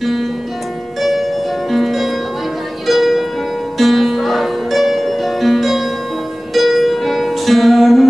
Turn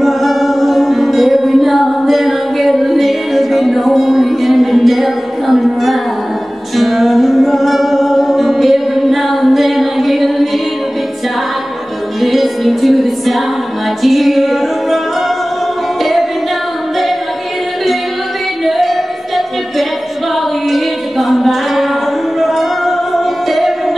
around. Every now and then I get a little bit lonely And you're never coming around. Turn around. Every now and then I get a little bit tired Of listening to the sound of my tears. Turn around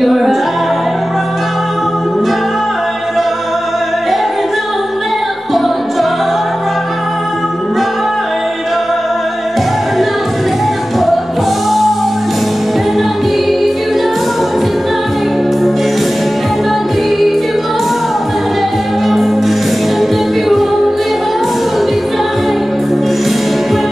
your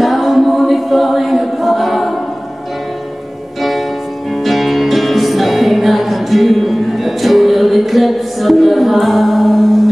Now I'm only falling apart. There's nothing I can do A total eclipse of the heart.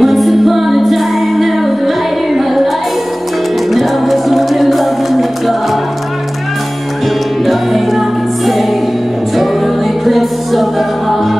Once upon a time there was light in my life now there's only love in the dark Nothing I can say A total eclipse of the heart.